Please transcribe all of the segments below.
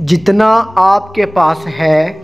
जितना आपके पास है,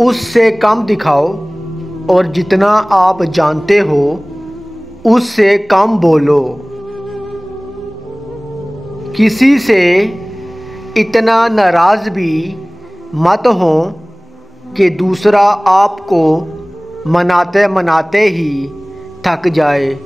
उससे कम दिखाओ, और जितना आप जानते हो, उससे कम बोलो। किसी से इतना नाराज़ भी मत हो कि दूसरा आपको मनाते मनाते ही थक जाए।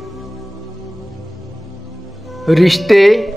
रिश्ते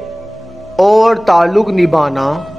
और ताल्लुक़ निभाना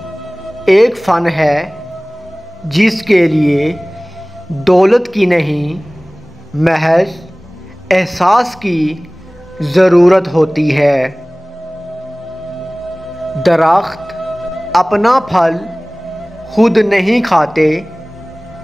एक फ़न है जिसके लिए दौलत की नहीं, महज एहसास की ज़रूरत होती है। दरख्त अपना फल खुद नहीं खाते,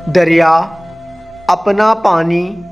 दरिया अपना पानी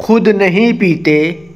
खुद नहीं पीते।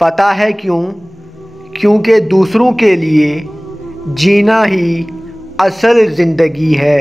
पता है क्यों? क्योंकि दूसरों के लिए जीना ही असल ज़िंदगी है।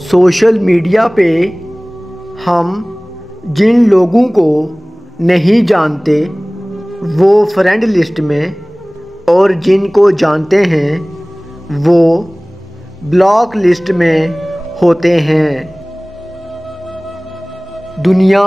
सोशल मीडिया पे हम जिन लोगों को नहीं जानते, वो फ्रेंड लिस्ट में और जिनको जानते हैं, वो ब्लॉक लिस्ट में होते हैं। दुनिया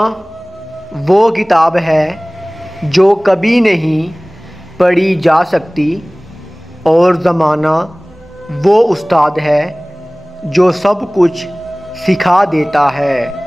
वो किताब है जो कभी नहीं पढ़ी जा सकती और ज़माना वो उस्ताद है जो सब कुछ सिखा देता है।